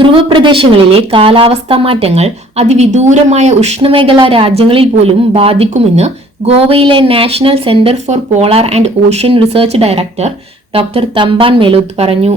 പ്രദേശങ്ങളിലെ കാലാവസ്ഥാ മാറ്റങ്ങൾ അതിവിദൂരമായ ഉഷ്ണമേഖലാ രാജ്യങ്ങളിൽ പോലും ബാധിക്കുമെന്ന് ഗോവയിലെ national centre for polar and ocean research director doctor Thampan Meloth പറഞ്ഞു.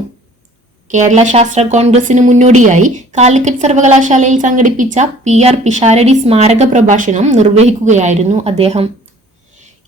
കേരള ശാസ്ത്ര കോൺഗ്രസിന് മുന്നോടിയായി കാലിക്കറ്റ് സർവകലാശാലയിൽ സംഘടിപ്പിച്ച പി ആർ പിഷാരടി സ്മാരക പ്രഭാഷണം നിർവഹിക്കുകയായിരുന്നു അദ്ദേഹം.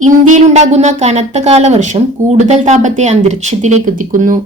ഇന്ത്യയിലുണ്ടാകുന്ന കനത്ത കാലവർഷം കൂടുതൽ താപത്തെ അന്തരീക്ഷത്തിലേക്ക് എത്തിക്കുന്നു.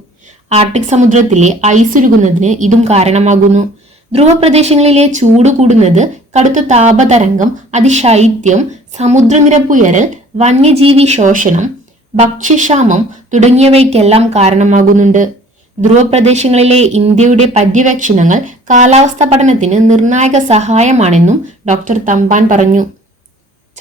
ആർട്ടിക് സമുദ്രത്തിലെ ഐസ് ഉരുകുന്നതിന് ഇതും കാരണമാകുന്നു. ധ്രുവപ്രദേശങ്ങളിലെ ചൂട് കൂടുന്നത് കടുത്ത താപതരംഗം അതിശൈത്യം സമുദ്രനിരപ്പുയരൽ വന്യജീവി ശോഷണം ഭക്ഷ്യക്ഷാമം തുടങ്ങിയവയ്ക്കെല്ലാം കാരണമാകുന്നുണ്ട്. ധ്രുവപ്രദേശങ്ങളിലെ ഇന്ത്യയുടെ പര്യവേക്ഷണങ്ങൾ കാലാവസ്ഥ പഠനത്തിന് നിർണായക സഹായമാണെന്നും ഡോക്ടർ തമ്പാൻ പറഞ്ഞു.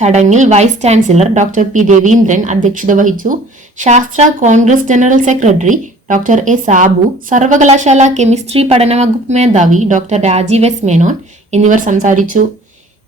ചടങ്ങിൽ vice chancellor doctor P Raveendran അധ്യക്ഷത വഹിച്ചു. ശാസ്ത്ര congress general secretary doctor A Sabu സർവകലാശാല കെമിസ്ട്രി പഠന വകുപ്പ് മേധാവി ഡോക്ടർ രാജീവ് എസ് മേനോൻ എന്നിവർ സംസാരിച്ചു.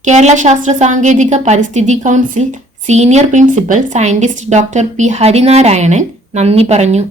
കേരള ശാസ്ത്ര സാങ്കേതിക പരിസ്ഥിതി council senior principal scientist doctor P Harinarayanan നന്ദി പറഞ്ഞു.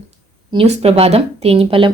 ന്യൂസ് പ്രഭാതം തേഞ്ഞിപ്പലം